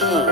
Hmm.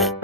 later.